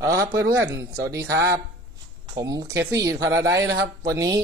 เอาครับเพื่อนๆ สวัสดีครับ ผมเคซี่พาราไดนะครับ วันนี้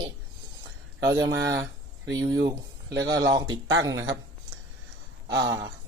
เราจะมารีวิว แล้วก็ลองติดตั้งนะครับ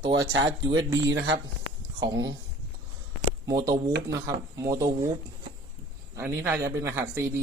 ตัวชาร์จ USB นะครับ ของ m o t o w o o p นะครับ m o t o w o o p อันนี้น่าจะเป็นรหัส CD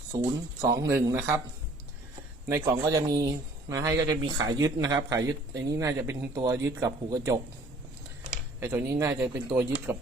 3021 นะครับ ในกล่องก็จะมีมาให้ก็จะมีขายยึดนะครับ ขายยึดในนี้น่าจะเป็นตัวยึดกับหูกระจกไอตัวนี้น่าจะเป็นตัวยึดกับ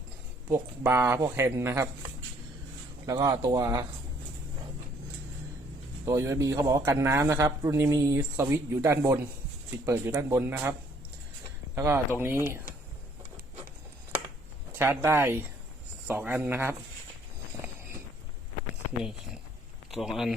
พวกบาร์พวกแฮนด์นะครับ แล้วก็ตัว ตัว USB เขาบอกว่ากันน้ำนะครับ รุ่นนี้มีสวิตช์อยู่ด้านบน ปิดเปิดอยู่ด้านบนนะครับ แล้วก็ตรงนี้ ชาร์จได้สองอันนะครับ นี่สองอัน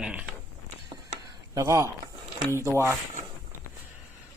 นะแล้วก็มีตัว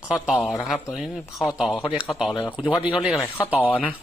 ข้อต่อนะครับ ตัวนี้ข้อต่อเขาเรียกข้อต่อเลยคุณยุวัฒน์นี่เขาเรียกอะไรข้อต่อนะ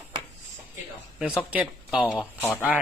เป็นซ็อกเก็ตต่อถอดได้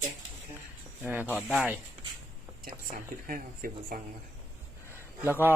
แจ็คเออถอดได้แจ็คสามจุดห้าเสียบหูฟังมาแล้วก็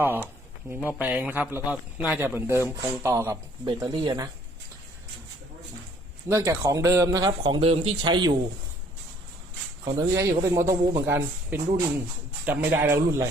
มีหม้อแปลงนะครับ แล้วก็น่าจะเหมือนเดิมคงต่อกับแบตเตอรี่อะนะ เนื่องจากของเดิมนะครับ ของเดิมที่ใช้อยู่ ของเดิมที่ใช้อยู่ก็เป็นมอเตอร์วูฟเหมือนกัน เป็นรุ่นจำไม่ได้แล้วรุ่นอะไร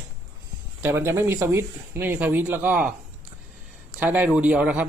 แต่มันจะไม่มีสวิตช์ไม่มีสวิตช์แล้วก็ ใช้ได้รูเดียวนะครับ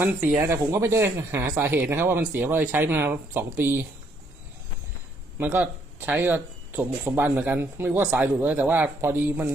มันเสียแต่ผมก็ไม่ได้หาสาเหตุนะครับ ว่ามันเสียเพราะใช้มาสองปี มันก็ใช้ก็สมบุกสมบันเหมือนกัน ไม่ว่าสายหลุดเลยแต่ว่าพอดีมัน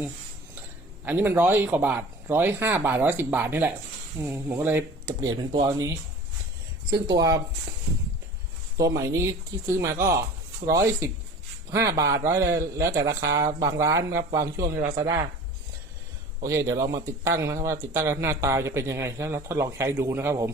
อันนี้มันร้อยกว่าบาทร้อยห้าบาทร้อยสิบาทนี่แหละ อืมผมก็เลยจะเปลี่ยนเป็นตัวนี้ ซึ่งตัวตัวใหม่นี้ที่ซื้อมาก็ร้อยสิบห้าบาทร้อยเลยแล้วแต่ราคาบางร้านครับ บางช่วงในลาซาด้า โอเค เดี๋ยวเรามาติดตั้งนะครับว่าติดตั้งแล้วหน้าตาจะเป็นยังไง แล้วเราทดลองใช้ดูนะครับผม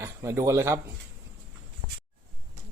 อะมาดูกันเลยครับ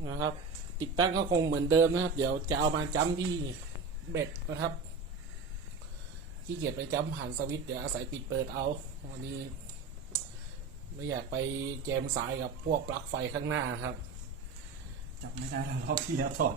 นะครับ ติดตั้งก็คงเหมือนเดิมนะครับ เดี๋ยวจะเอามาจ้ำที่เบ็ดนะครับขี้เกียจไปจ้ำผ่านสวิตช์เดี๋ยวอาศัยปิดเปิดเอาวันนี้ ไม่อยากไปแจมสายกับพวกปลั๊กไฟข้างหน้าครับจับไม่ได้แล้วรอบที่แล้วถอด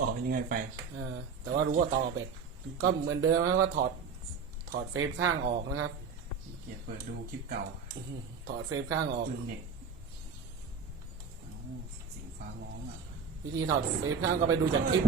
ต่อยังไงไปเออแต่ว่ารู้ว่าต่อเบ็ดก็เหมือนเดิมนะก็ถอด ถอดเฟรมข้างออกนะครับ เกียดเปิดดูคลิปเก่าถอดเฟรมข้างออกปืนเน็ตอ้าวเสียงฟ้าร้องอะวิธีถอดเฟรมข้างก็ไปดูจากคลิป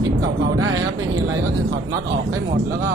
คลิปเก่าๆได้ครับ ไม่มีอะไรก็คือถอดน็อตออกให้หมดแล้วก็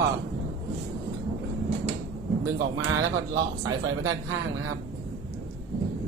ดึงออกมาแล้วก็เลาะสายไฟไปด้านข้างนะครับ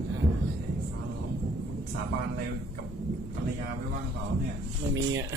อ่าฟ้าร้องสาบานอะไรกับภรรยาไว้ว่างเปล่าเนี่ย ไม่มีอะ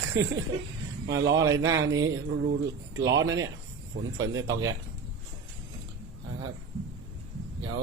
มาล้ออะไรหน้านี้รูร้อนะเนี่ยฝนฝนจะตอกแยะนะครับ เดี๋ยว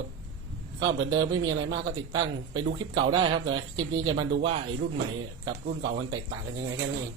ก็เหมือนเดิมไม่มีอะไรมากก็ติดตั้ง ไปดูคลิปเก่าได้ครับแต่คลิปนี้จะมาดูว่าไอ้รุ่นใหม่กับรุ่นเก่ามันแตกต่างกันยังไงแค่นั้นเอง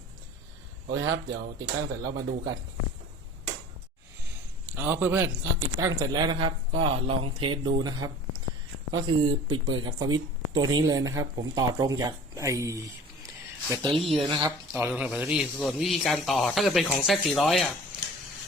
โอเคครับเดี๋ยวติดตั้งเสร็จแล้วมาดูกันเอาเพื่อนๆก็ติดตั้งเสร็จแล้วนะครับ ก็ลองเทสดูนะครับ ก็คือปิดเปิดกับสวิตตัวนี้เลยนะครับ ผมต่อตรงจากไอ แบตเตอรี่เลยนะครับ ต่อตรงจากแบตเตอรี่ ส่วนวิธีการต่อถ้าเกิดเป็นของ Z400 อะ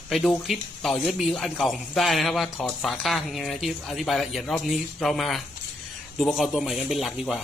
ไปดูคลิปต่อ USB อันเก่าของผมได้นะครับ ว่าถอดฝาข้างยังไงที่อธิบายละเอียดรอบนี้เรามาดูอุปกรณ์ตัวใหม่กันเป็นหลักดีกว่า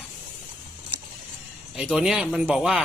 ไอตัวเนี้ยมันบอกว่า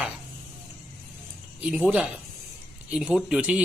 Input อะ Input อยู่ที่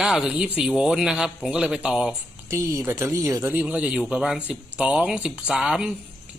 9ถึง24โวลต์นะครับ ผมก็เลยไปต่อที่แบตเตอรี่แบตเตอรี่มันก็จะอยู่ประมาณ12 13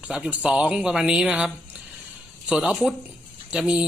13.2ประมาณนี้นะครับ ส่วนเอาพุทจะมี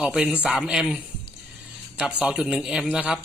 ออกเป็น3แอมป์กับ 2.1แอมป์นะครับ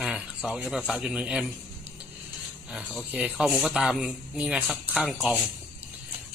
อ่า2แอมป์กับ 3.1แอมป์อ่าโอเค ข้อมูลก็ตามนี่นะครับข้างกล่อง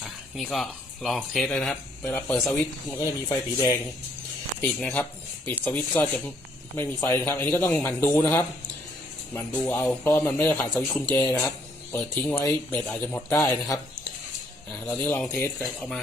อะนี่ก็ลองเทสเลยนะครับ เวลาเปิดสวิตช์มันก็จะมีไฟสีแดงปิดนะครับ ปิดสวิตช์ก็จะไม่มีไฟนะครับ อันนี้ก็ต้องหมั่นดูนะครับ หมั่นดูเอาเพราะว่ามันไม่ได้ผ่านสวิตช์กุญแจนะครับ เปิดทิ้งไว้เบ็ดอาจจะหมดได้นะครับ อ่าตอนนี้ลองเทสกันเอามา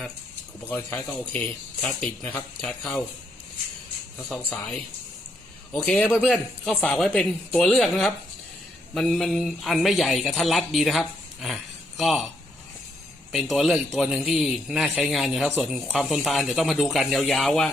อุปกรณ์ใช้ก็โอเค ชาร์จติดนะครับ ชาร์จเข้า ทั้งสองสาย โอเคเพื่อนๆ ก็ฝากไว้เป็นตัวเลือกนะครับ มันมันอันไม่ใหญ่กระทัดรัดดีนะครับ อ่า ก็เป็นตัวเลือกอีกตัวหนึ่งที่น่าใช้งานอยู่ครับ ส่วนความทนทานเดี๋ยวต้องมาดูกันยาวๆว่า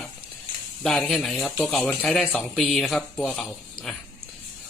ด้านแค่ไหนครับ ตัวเก่ามันใช้ได้สองปีนะครับ ตัวเก่า อะ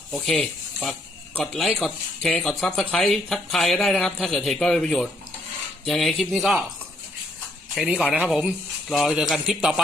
โอเค ฝากกดไลค์ กดแชร์ กดซับสไครต์ทักทายก็ได้นะครับ ถ้าเกิดเห็นก็เป็นประโยชน์ ยังไงคลิปนี้ก็ แค่นี้ก่อนนะครับผมรอเจอกันคลิปต่อไป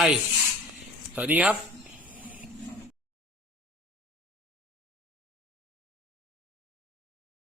สวัสดีครับ